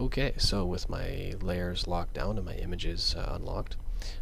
Okay, so with my layers locked down and my images uh, unlocked,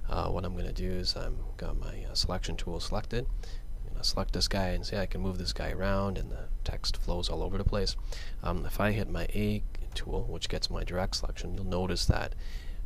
uh, what I'm going to do is I'm got my uh, selection tool selected. I'm going to select this guy and see I can move this guy around and the text flows all over the place. Um, if I hit my A tool, which gets my direct selection, you'll notice that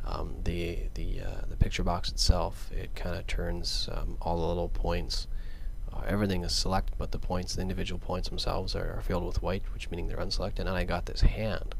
um, the the uh, the picture box itself it kind of turns um, all the little points. Uh, everything is select, but the points, the individual points themselves, are, are filled with white, which meaning they're unselected. And I got this hand.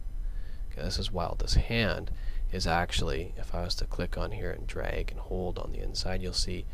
This is wild. This hand is actually, if I was to click on here and drag and hold on the inside, you'll see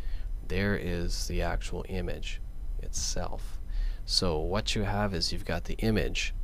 there is the actual image itself. So what you have is you've got the image,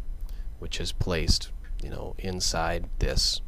which is placed, you know, inside this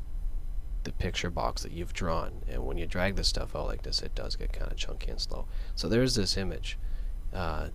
the picture box that you've drawn and when you drag this stuff out like this it does get kind of chunky and slow so there's this image uh,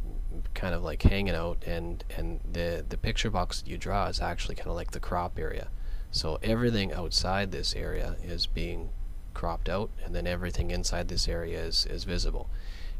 kind of like hanging out and and the the picture box that you draw is actually kind of like the crop area so everything outside this area is being cropped out and then everything inside this area is, is visible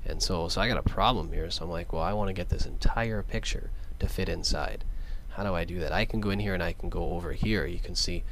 and so so I got a problem here so I'm like well I want to get this entire picture to fit inside how do I do that I can go in here and I can go over here you can see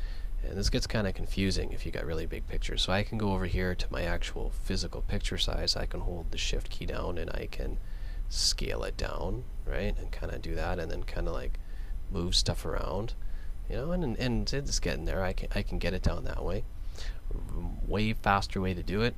and this gets kind of confusing if you got really big pictures. So I can go over here to my actual physical picture size. I can hold the shift key down and I can scale it down, right? And kind of do that and then kind of like move stuff around. You know, and, and it's getting there. I can, I can get it down that way. Way faster way to do it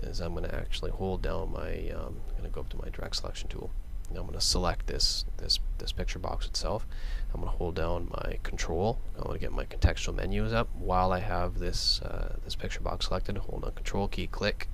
is I'm going to actually hold down my, um, I'm going to go up to my direct selection tool. Now I'm going to select this, this, this picture box itself. I'm going to hold down my control. I want to get my contextual menus up while I have this, uh, this picture box selected. Hold on control key, click.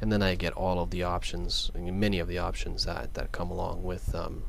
And then I get all of the options, many of the options that, that come along with um,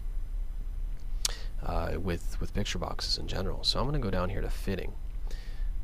uh, with with picture boxes in general. So I'm going to go down here to fitting.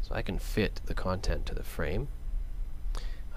So I can fit the content to the frame.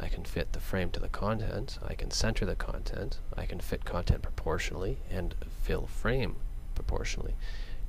I can fit the frame to the content. I can center the content. I can fit content proportionally and fill frame proportionally.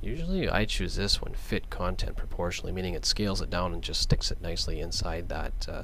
Usually I choose this one, fit content proportionally, meaning it scales it down and just sticks it nicely inside that uh,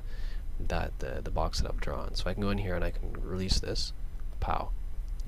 that uh, the box that I've drawn. So I can go in here and I can release this. Pow.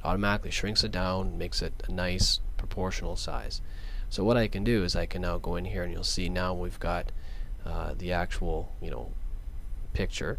Automatically shrinks it down, makes it a nice proportional size. So what I can do is I can now go in here and you'll see now we've got uh, the actual, you know, picture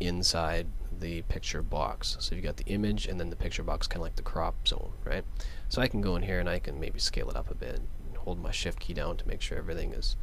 inside the picture box. So you've got the image and then the picture box kind of like the crop zone, right? So I can go in here and I can maybe scale it up a bit hold my shift key down to make sure everything is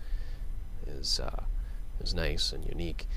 is uh, is nice and unique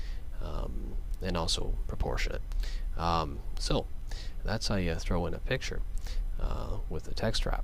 um, and also proportionate. Um, so that's how you throw in a picture uh, with the text wrap.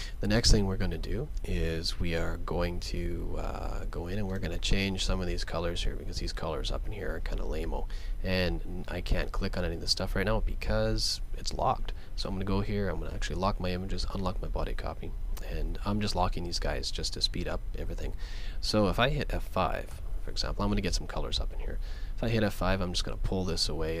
The next thing we're going to do is we are going to uh, go in and we're going to change some of these colors here because these colors up in here are kind of lame and I can't click on any of this stuff right now because it's locked. So I'm going to go here, I'm going to actually lock my images, unlock my body copy and I'm just locking these guys just to speed up everything. So if I hit F5 for example, I'm going to get some colors up in here. If I hit F5 I'm just going to pull this away,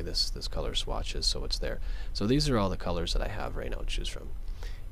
this, this color swatches so it's there. So these are all the colors that I have right now to choose from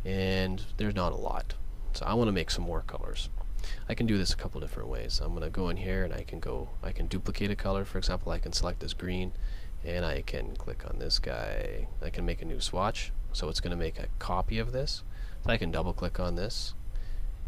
and there's not a lot. So I want to make some more colors. I can do this a couple different ways. I'm going to go in here and I can go, I can duplicate a color. For example, I can select this green and I can click on this guy. I can make a new swatch. So it's going to make a copy of this. So I can double click on this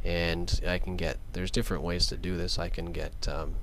and I can get, there's different ways to do this. I can get um,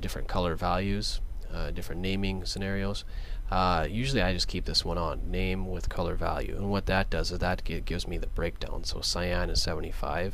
different color values, uh, different naming scenarios. Uh, usually I just keep this one on, name with color value. And what that does is that gives me the breakdown. So cyan is 75%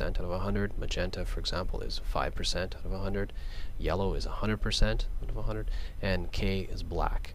out of 100. Magenta, for example, is 5% out of 100. Yellow is 100% out of 100. And K is black.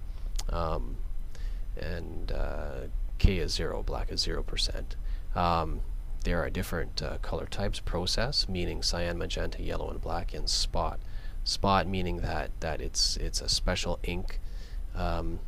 Um, and uh, K is 0, black is 0%. Um, there are different uh, color types, process, meaning cyan, magenta, yellow, and black, in spot. Spot meaning that, that it's, it's a special ink um,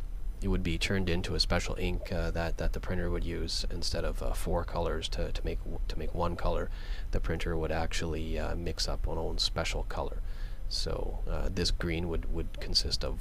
it would be turned into a special ink uh, that that the printer would use instead of uh, four colors to, to make to make one color. The printer would actually uh, mix up an own special color. So uh, this green would would consist of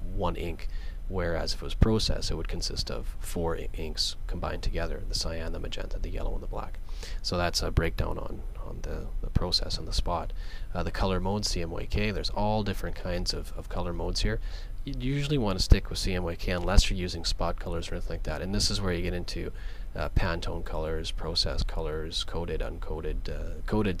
one ink, whereas if it was processed, it would consist of four inks combined together: the cyan, the magenta, the yellow, and the black. So that's a breakdown on on the, the process and the spot. Uh, the color mode CMYK. There's all different kinds of, of color modes here you usually want to stick with CMYK unless you're using spot colors or anything like that. And this is where you get into uh, Pantone colors, process colors, coated, uncoated. Uh, coated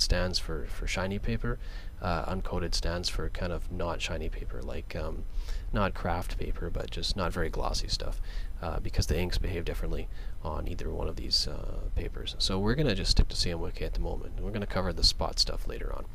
stands for, for shiny paper. Uh, uncoated stands for kind of not shiny paper, like um, not craft paper, but just not very glossy stuff, uh, because the inks behave differently on either one of these uh, papers. So we're going to just stick to CMYK at the moment. We're going to cover the spot stuff later on.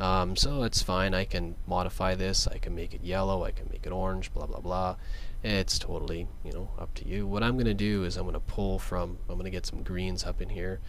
Um, so it's fine. I can modify this. I can make it yellow. I can make it orange. Blah blah blah. It's totally you know up to you. What I'm going to do is I'm going to pull from. I'm going to get some greens up in here,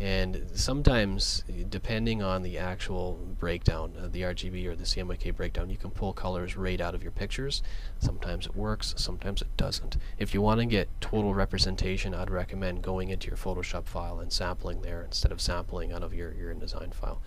and sometimes, depending on the actual breakdown, uh, the RGB or the CMYK breakdown, you can pull colors right out of your pictures. Sometimes it works, sometimes it doesn't. If you want to get total representation, I'd recommend going into your Photoshop file and sampling there instead of sampling out of your, your InDesign file.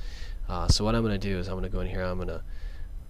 Uh, so what I'm going to do is I'm going to go in here, I'm going to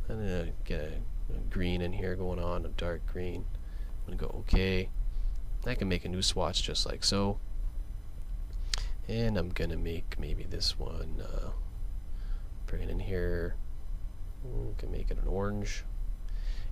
I'm to get a, a green in here going on, a dark green. I'm going to go OK. I can make a new swatch just like so and I'm gonna make maybe this one uh, bring it in here. We can make it an orange.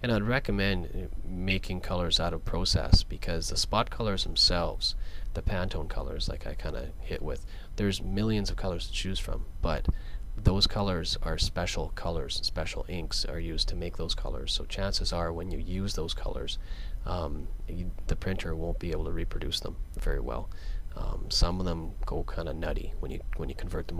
And I'd recommend uh, making colors out of process because the spot colors themselves the Pantone colors like I kinda hit with there's millions of colors to choose from but those colors are special colors special inks are used to make those colors. So chances are when you use those colors um, you, the printer won't be able to reproduce them very well um, some of them go kind of nutty when you when you convert them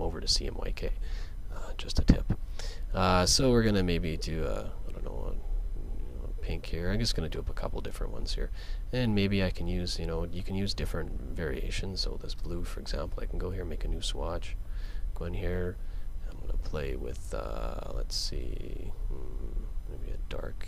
over to CMYK. Uh, just a tip. Uh, so we're gonna maybe do a I don't know a pink here. I'm just gonna do up a couple different ones here, and maybe I can use you know you can use different variations. So this blue, for example, I can go here make a new swatch. Go in here. I'm gonna play with uh, let's see, hmm, maybe a dark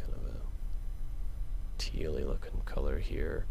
kind of a tealy looking color here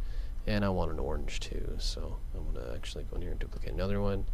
and I want an orange too, so I'm going to actually go in here and duplicate another one.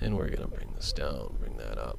And we're going to bring this down, bring that up.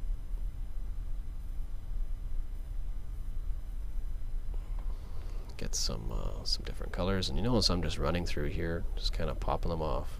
Get some uh, some different colors, and you notice I'm just running through here, just kind of popping them off.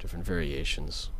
Different variations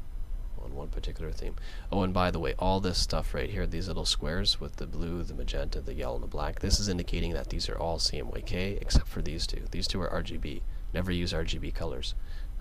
on one particular theme. Oh, and by the way, all this stuff right here, these little squares with the blue, the magenta, the yellow, and the black, this is indicating that these are all CMYK except for these two. These two are RGB. Never use RGB colors.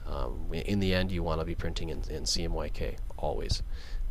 Um, in the end, you want to be printing in, in CMYK, always,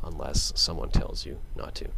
unless someone tells you not to.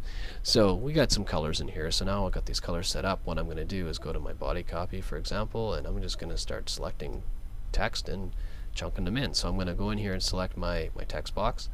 So we got some colors in here, so now I've got these colors set up. What I'm going to do is go to my body copy, for example, and I'm just going to start selecting text and chunking them in. So I'm going to go in here and select my, my text box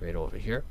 right over here.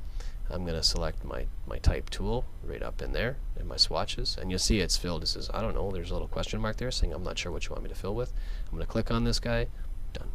I'm going to select my, my type tool right up in there in my swatches and you'll see it's filled. It says, I don't know, there's a little question mark there saying I'm not sure what you want me to fill with. I'm going to click on this guy, done.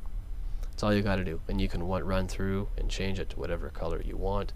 That's all you got to do. And you can run through and change it to whatever color you want.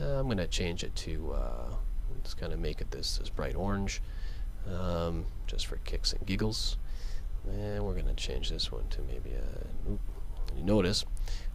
Uh, I'm going to change it to, uh, kind of make it this, this bright orange um, just for kicks and giggles. And we're going to change this one to maybe a, you notice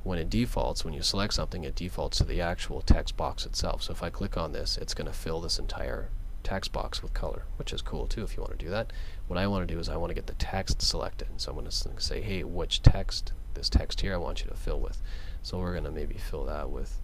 when it defaults, when you select something, it defaults to the actual text box itself. So if I click on this, it's going to fill this entire text box with color, which is cool too if you want to do that. What I want to do is I want to get the text selected. So I'm going to say, hey, which text, this text here, I want you to fill with. So we're going to maybe fill that with,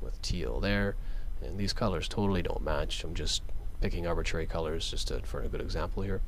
with teal there. And these colors totally don't match. I'm just picking arbitrary colors just to, for a good example here.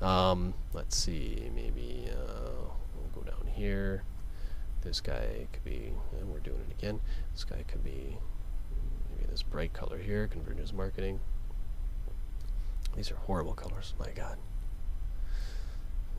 Um, let's see, maybe uh, we'll go down here. This guy could be, and we're doing it again, this guy could be maybe this bright color here, convergence marketing. These are horrible colors, my god.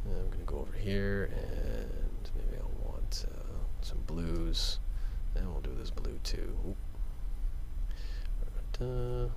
I'm going to go over here and maybe I'll want uh, some blues. And we'll do this blue too. Uh,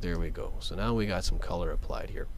there we go. So now we got some color applied here,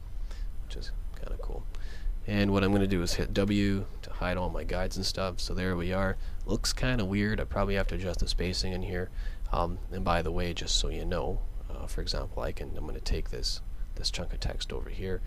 which is kind of cool. And what I'm going to do is hit W to hide all my guides and stuff. So there we are. Looks kind of weird. I probably have to adjust the spacing in here. Um, and by the way, just so you know, uh, for example, I can I'm going to take this this chunk of text over here.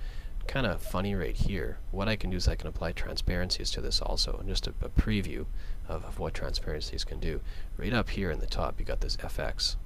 Kind of funny right here. What I can do is I can apply transparencies to this also, and just a, a preview of, of what transparencies can do. Right up here in the top, you got this FX.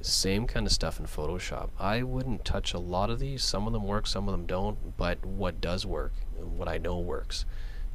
Same kind of stuff in Photoshop. I wouldn't touch a lot of these. Some of them work, some of them don't. But what does work, what I know works,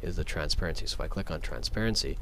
is the transparency. So if I click on transparency,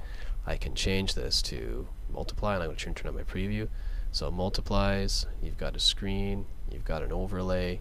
I can change this to multiply, and I'm going to turn on my preview. So it multiplies, you've got a screen, you've got an overlay,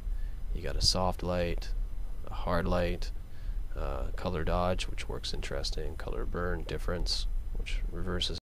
you got a soft light, a hard light, uh, color dodge, which works interesting, color burn difference, which reverses